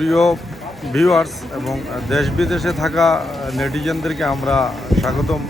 প্রিয় ভিউয়ার্স এবং দেশ বিদেশে থাকা নেটিজেনদেরকে আমরা স্বাগতম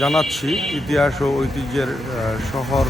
জানাচ্ছি। ইতিহাস ও ঐতিহ্যের শহর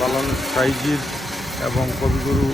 লালন সাইজির এবং কবিগুরু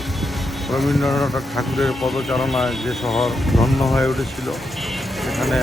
রবীন্দ্রনাথ ঠাকুরের পদচারণায় যে শহর ধন্য হয়ে উঠেছিল এখানে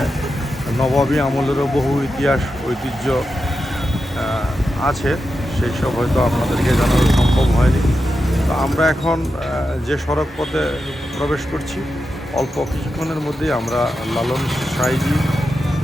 নবাবী আমলেরও বহু ইতিহাস, ঐতিহ্য আছে। সেই সব হয়তো আপনাদেরকে জানানো সম্ভব হয়নি। তো আমরা এখন যে সড়ক পথে প্রবেশ করছি, অল্প কিছুক্ষণের মধ্যেই আমরা লালন সাইজি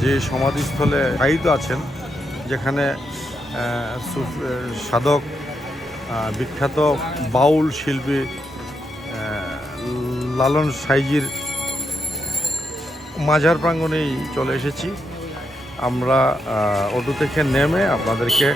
যে সমাধিস্থলে শায়িত আছেন, যেখানে সাধক বিখ্যাত বাউল শিল্পী লালন সাইজির মাজার প্রাঙ্গণেই চলে এসেছি। আমরা অটো থেকে নেমে আপনাদেরকে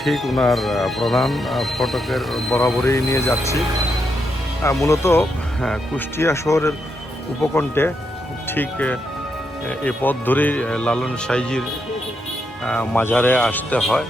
ঠিক ওনার প্রধান ফটকের বরাবরই নিয়ে যাচ্ছি। মূলত হ্যাঁ, কুষ্টিয়া শহরের উপকণ্ঠে ঠিক এ পথ ধরেই লালন সাইজির মাজারে আসতে হয়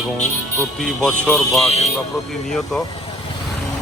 এবং প্রতি বছর বা কিংবা প্রতিনিয়ত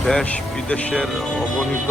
দেশ বিদেশের অগণিত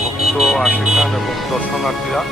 ভক্ত আশেখান এবং দর্শনার্থীরা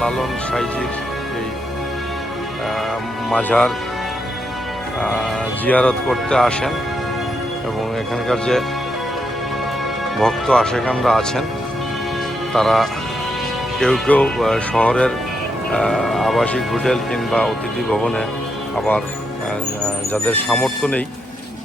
লালন সাইজির এই মাজার জিয়ারত করতে আসেন এবং এখানকার যে ভক্ত আশেখানরা আছেন, তারা কেউ কেউ শহরের আবাসিক হোটেল কিংবা অতিথি ভবনে আবার যাদের সামর্থ্য নেই,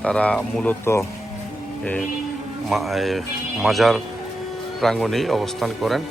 তারা মূলত মাজার প্রাঙ্গণেই অবস্থান করেন।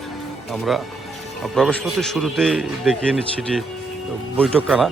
আমরা প্রবেশপথের শুরুতেই দেখিয়ে নিচ্ছি এটি বৈঠকখানা,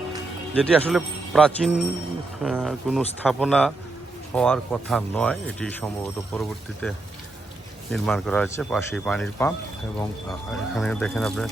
যেটি আসলে প্রাচীন কোনো স্থাপনা হওয়ার কথা নয়। এটি সম্ভবত পরবর্তীতে নির্মাণ করা হয়েছে পাশেই পানির পাম্প এবং এখানে দেখেন আপনি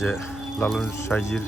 যে লালন সাইজির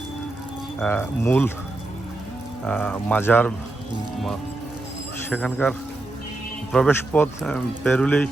মূল মাজার সেখানকার প্রবেশপথ আহ, পেরুলেই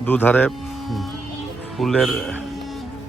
দুধারে ফুলের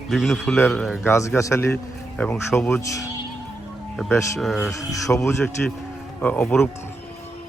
বিভিন্ন ফুলের গাছগাছালি এবং সবুজ বেশ সবুজ একটি অপরূপ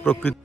প্রকৃতি।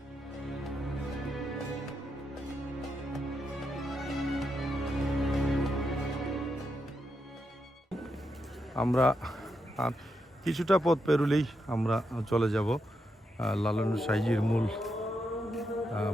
আমরা আর কিছুটা পথ পেরুলেই আমরা চলে যাব লালন সাইজির মূল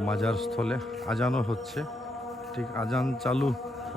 মাজার স্থলে। আজানও হচ্ছে। ঠিক আজান চালু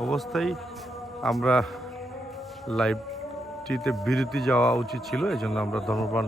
অবস্থায় আমরা লাইভটিতে বিরতি যাওয়া উচিত ছিল এই জন্য আমরা ধর্মপ্রাণ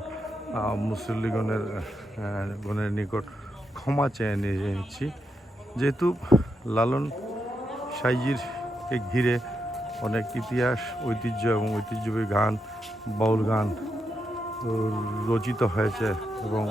মুসল্লিগণের গণের নিকট ক্ষমা চেয়ে নিয়েছি। যেহেতু লালন সাইজিরকে ঘিরে অনেক ইতিহাস ঐতিহ্য এবং ঐতিহ্যবাহী গান বাউল গান রচিত হয়েছে এবং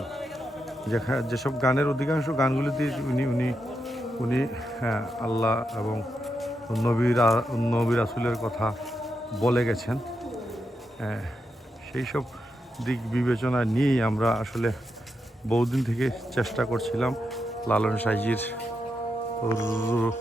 যেখানে যেসব গানের অধিকাংশ গানগুলিতে উনি উনি উনি হ্যাঁ, আল্লাহ এবং নবীর নবীর আসুলের কথা বলে গেছেন। সেই সব দিক বিবেচনা নিয়েই আমরা আসলে বহুদিন থেকে চেষ্টা করছিলাম লালন সাইজির র-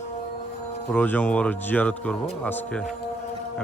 রোজা মোবারক জিয়ারত করব। আজকে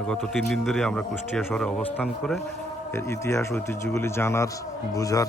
গত তিন দিন ধরে আমরা কুষ্টিয়া শহরে অবস্থান করে এর ইতিহাস, ঐতিহ্যগুলি জানার, বোঝার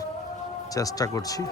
চেষ্টা করছি।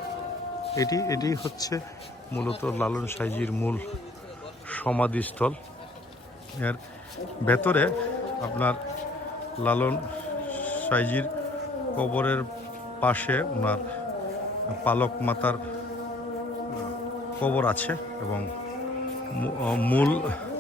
এটি এটি হচ্ছে মূলত লালন সাইজির মূল সমাধিস্থল। এর ভেতরে আপনার লালন সাইজির কবরের পাশে ওনার পালক মাতার কবর আছে এবং মূল,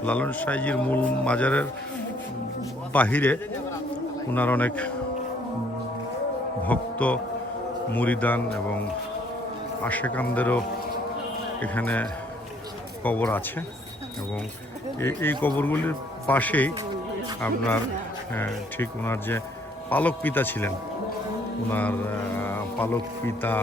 লালন সাইজির মূল মাজারের বাহিরে ওনার অনেক ভক্ত, মুরিদান এবং আশেকানদেরও এখানে কবর আছে এবং এই কবরগুলির পাশেই আপনার ঠিক ওনার যে পালক পিতা ছিলেন। ওনার পালক পিতা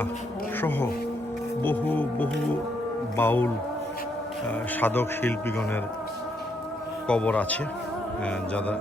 সহ বহু বহু বাউল সাধক শিল্পীগণের কবর আছে। যারা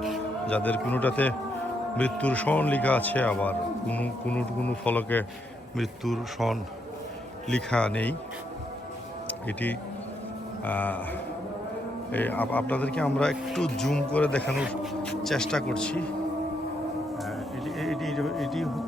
যাদের কোনোটাতে মৃত্যুর সন লেখা আছে, আবার কোনো কোনো কোনো ফলকে মৃত্যুর সন লেখা নেই। এটি আপনাদেরকে আমরা একটু জুম করে দেখানোর চেষ্টা করছি।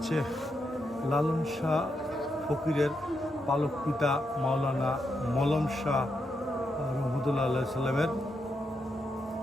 হচ্ছে লালন শাহ ফকিরের পালক পিতা মাওলানা মলম শাহ রহমতুল্লাহ আল্লাহ সাল্লামের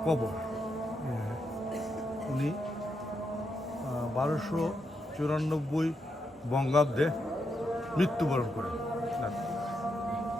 কবর। উনি বারোশো চুরানব্বই বঙ্গাব্দে মৃত্যুবরণ করেন।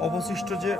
অবশিষ্ট যে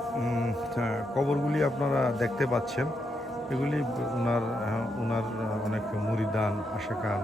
কবরগুলি আপনারা দেখতে পাচ্ছেন, এগুলি ওনার ওনার অনেক মুরিদান, আশাকান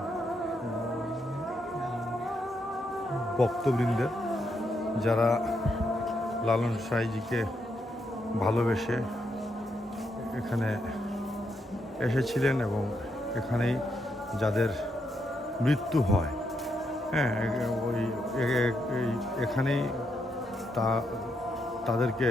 ভক্তবৃন্দের যারা লালন সাইজিকে ভালোবেসে এখানে এসেছিলেন এবং এখানেই যাদের মৃত্যু হয় হ্যাঁ ওই এখানেই তা, তাদেরকে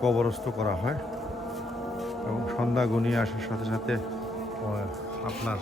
কবরস্থ করা হয় এবং সন্ধ্যা গনিয়ে আসার সাথে সাথে আপনার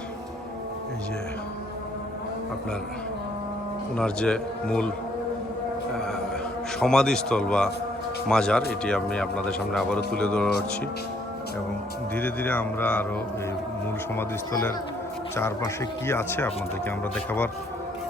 এই যে, আপনার ওনার যে মূল সমাধিস্থল বা মাজার, এটি আমি আপনাদের সামনে আবারও তুলে ধরছি এবং ধীরে ধীরে আমরা আরও এই মূল সমাধিস্থলের চারপাশে কি আছে আপনাদেরকে আমরা দেখাবার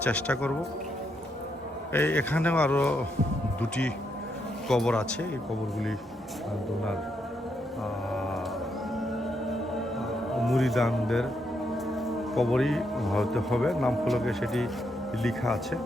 চেষ্টা করব। এই এখানেও আরও দুটি কবর আছে। এই কবরগুলি ওনার মুরিদানদের কবরই হতে হবে। নাম ফলকে সেটি লেখা আছে।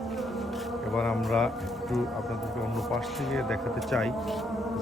এবার আমরা একটু আপনাদেরকে অন্য পাশ থেকে দেখাতে চাই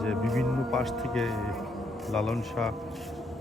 যে বিভিন্ন পাশ থেকে লালন শাহ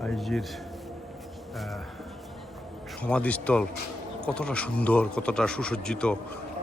আইজির সমাধিস্থল কতটা সুন্দর, কতটা সুসজ্জিত,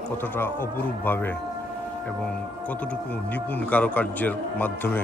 কতটা অপরূপভাবে এবং কতটুকু নিপুণ কারুকার্যের মাধ্যমে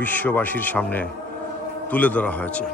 বিশ্ববাসীর সামনে তুলে ধরা হয়েছে।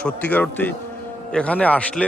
সত্যিকার অর্থেই এখানে আসলে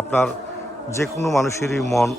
আপনার যে কোনো মানুষেরই মন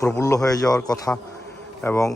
প্রফুল্ল হয়ে যাওয়ার কথা এবং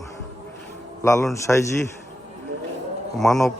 লালন সাইজি মানব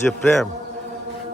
যে প্রেম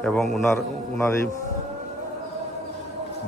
এবং ওনার ওনার এই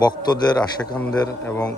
ভক্তদের, আশেখানদের এবং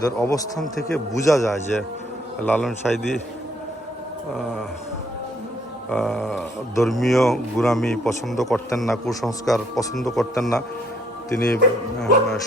দের অবস্থান থেকে বোঝা যায় যে লালন সাইদি ধর্মীয় গুরামি পছন্দ করতেন না, কুসংস্কার পছন্দ করতেন না। তিনি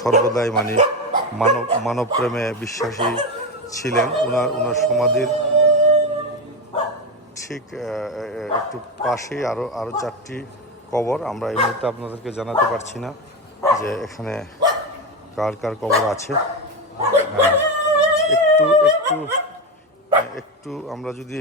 সর্বদাই মানে মানব মানব প্রেমে বিশ্বাসী ছিলেন। ওনার ওনার সমাধির ঠিক একটু পাশেই আরও আরও চারটি কবর। আমরা এই মুহূর্তে আপনাদেরকে জানাতে পারছি না যে এখানে কার কার কবর আছে। একটু একটু একটু আমরা যদি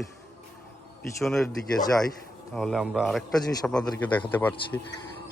পিছনের দিকে যাই, তাহলে আমরা আরেকটা জিনিস আপনাদেরকে দেখাতে পারছি।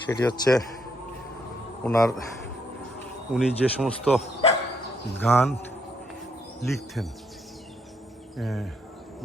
সেটি হচ্ছে ওনার, উনি যে সমস্ত গান লিখতেন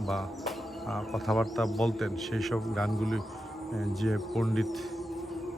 বা কথাবার্তা বলতেন, সেই সব গানগুলি যে পণ্ডিত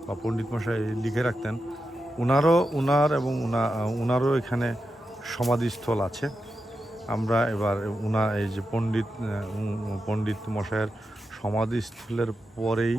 বা পণ্ডিত মশাই লিখে রাখতেন ওনারও ওনার এবং ওনা ওনারও এখানে সমাধিস্থল আছে। আমরা এবার ওনার এই যে পণ্ডিত পণ্ডিত মশাইয়ের সমাধিস্থলের পরেই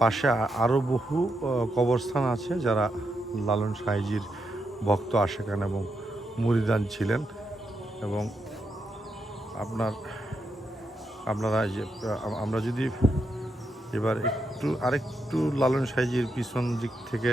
পাশে আরও বহু কবরস্থান আছে যারা লালন সাইজির ভক্ত আশেখান এবং মুরিদান ছিলেন। এবং আপনার, আপনারা যে আমরা যদি এবার একটু, আরেকটু লালন সাইজির পিছন দিক থেকে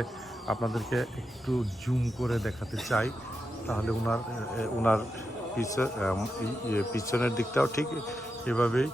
আপনাদেরকে একটু জুম করে দেখাতে চাই, তাহলে ওনার ওনার পিছন পিছনের দিকটাও ঠিক এভাবেই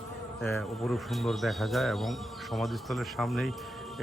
উপরে সুন্দর দেখা যায় এবং সমাধিস্থলের সামনেই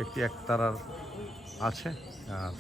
একটি একতারার আছে। আর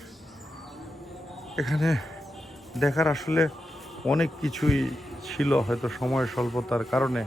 এখানে দেখার আসলে অনেক কিছুই ছিল, হয়তো সময় স্বল্পতার কারণে,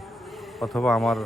অথবা আমার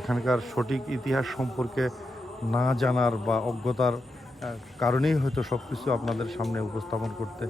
এখানকার সঠিক ইতিহাস সম্পর্কে না জানার বা অজ্ঞতার কারণেই হয়তো সব কিছু আপনাদের সামনে উপস্থাপন করতে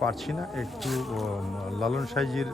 পারছি না। একটু লালন সাইজির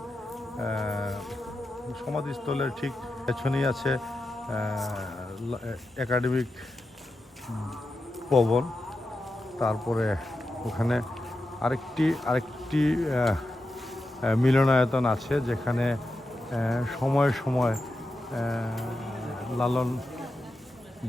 সমাধিস্থলের ঠিক পেছনেই আছে একাডেমিক ভবন। তারপরে ওখানে আরেকটি আরেকটি মিলনায়তন আছে যেখানে সময় সময় লালন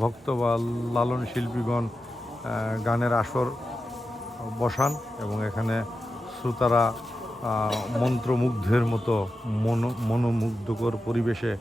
ভক্ত বা লালন শিল্পীগণ গানের আসর বসান এবং এখানে শ্রোতারা মন্ত্রমুগ্ধের মতো মন মনোমুগ্ধকর পরিবেশে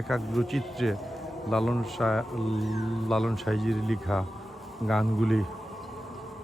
একাগ্র চিত্রে লালন সাহ লালন সাইজির লেখা গানগুলি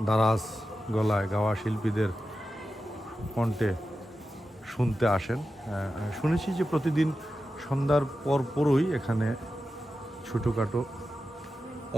দারাজ গলায় গাওয়া শিল্পীদের কণ্ঠে শুনতে আসেন। শুনেছি যে প্রতিদিন সন্ধ্যার পর পরই এখানে ছোটোখাটো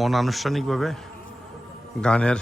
অনানুষ্ঠানিকভাবে গানের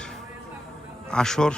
আসর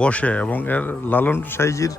বসে এবং এর লালন সাইজির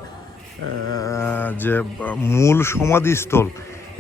যে মূল সমাধিস্থল,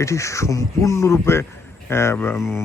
এটি সম্পূর্ণরূপে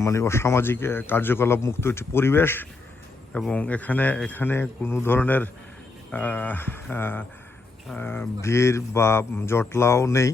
মানে অসামাজিক কার্যকলাপ মুক্ত একটি পরিবেশ এবং এখানে এখানে কোনো ধরনের ভিড় বা জটলাও নেই।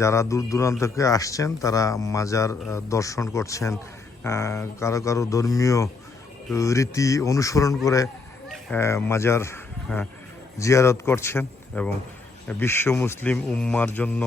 যারা দূর দূরান্ত থেকে আসছেন, তারা মাজার দর্শন করছেন কারও কারও ধর্মীয় রীতি অনুসরণ করে মাজার জিয়ারত করছেন এবং বিশ্ব মুসলিম উম্মার জন্য,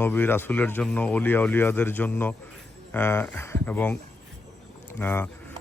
নবী রাসুলের জন্য, অলিয়া উলিয়াদের জন্য এবং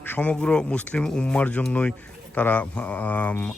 সমগ্র মুসলিম উম্মার জন্যই তারা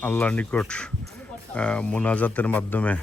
আল্লাহর নিকট মোনাজাতের মাধ্যমে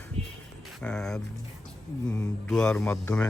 দোয়ার মাধ্যমে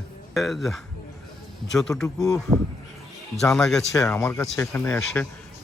যতটুকু জানা গেছে আমার কাছে এখানে এসে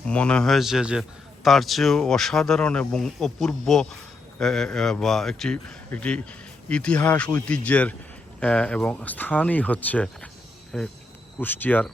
মনে হয়েছে যে তার চেয়েও অসাধারণ এবং অপূর্ব বা একটি একটি ইতিহাস ঐতিহ্যের এবং স্থানই হচ্ছে কুষ্টিয়ার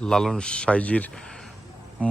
লালন সাইজির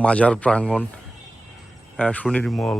মাজার প্রাঙ্গণ সুনির্মল,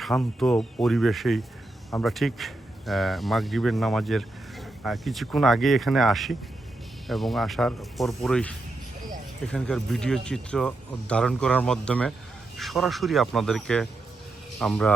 শান্ত পরিবেশেই আমরা ঠিক মাগরিবের নামাজের কিছুক্ষণ আগে এখানে আসি এবং আসার পরপরই এখানকার ভিডিও চিত্র ধারণ করার মাধ্যমে সরাসরি আপনাদেরকে আমরা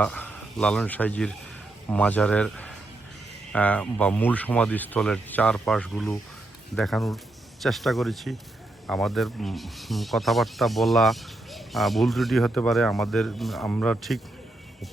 লালন সাইজির মাজারের বা মূল সমাধিস্থলের চারপাশগুলো দেখানোর চেষ্টা করেছি। আমাদের কথাবার্তা বলা ভুল ত্রুটি হতে পারে। আমাদের, আমরা ঠিক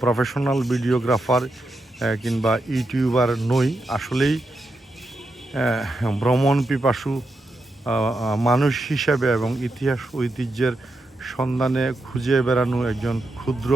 প্রফেশনাল ভিডিওগ্রাফার কিংবা ইউটিউবার নই। আসলেই ভ্রমণ পিপাসু মানুষ হিসাবে এবং ইতিহাস ঐতিহ্যের সন্ধানে খুঁজে বেড়ানো একজন ক্ষুদ্র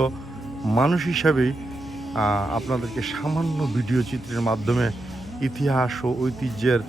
মানুষ হিসাবেই আপনাদেরকে সামান্য ভিডিও চিত্রের মাধ্যমে ইতিহাস ও ঐতিহ্যের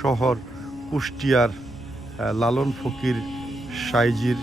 শহর, কুষ্টিয়ার লালন ফকির, সাইজির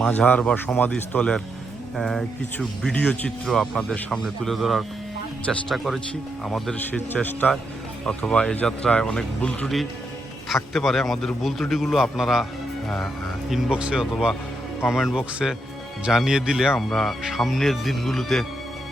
মাঝার বা সমাধিস্থলের কিছু ভিডিও চিত্র আপনাদের সামনে তুলে ধরার চেষ্টা করেছি। আমাদের সেই চেষ্টায় অথবা এ যাত্রায় অনেক ভুল ত্রুটি থাকতে পারে। আমাদের ভুল ত্রুটিগুলো আপনারা ইনবক্সে অথবা কমেন্ট বক্সে জানিয়ে দিলে আমরা সামনের দিনগুলোতে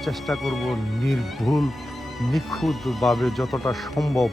চেষ্টা করব নির্ভুল, নিখুঁতভাবে যতটা সম্ভব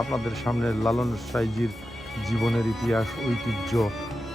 আপনাদের সামনে লালন সাইজির জীবনের ইতিহাস, ঐতিহ্য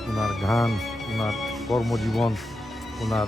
ওনার গান ওনার কর্মজীবন ওনার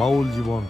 বাউল জীবন,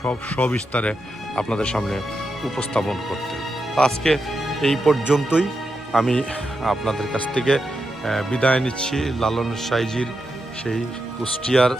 সব সবিস্তারে আপনাদের সামনে উপস্থাপন করতে। আজকে এই পর্যন্তই। আমি আপনাদের কাছ থেকে বিদায় নিচ্ছি। লালন সাইজির সেই কুষ্টিয়ার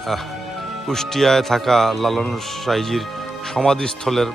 কুষ্টিয়ায় থাকা লালন সাইজির সমাধিস্থলের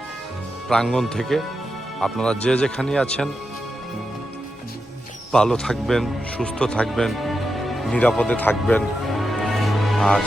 প্রাঙ্গণ থেকে আপনারা যে যেখানে আছেন, ভালো থাকবেন, সুস্থ থাকবেন, নিরাপদে থাকবেন। আজ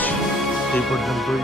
এই পর্যন্তই।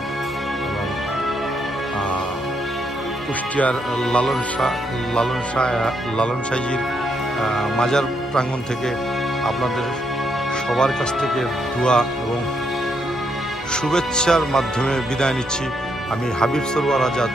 কুষ্টিয়ার লালন শাহ লালন শাহ লালন সাইজির মাজার প্রাঙ্গণ থেকে আপনাদের সবার কাছ থেকে দোয়া এবং শুভেচ্ছার মাধ্যমে বিদায় নিচ্ছি। আমি হাবিব সরওয়ার আজাদ।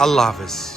আল্লাহ হাফেজ।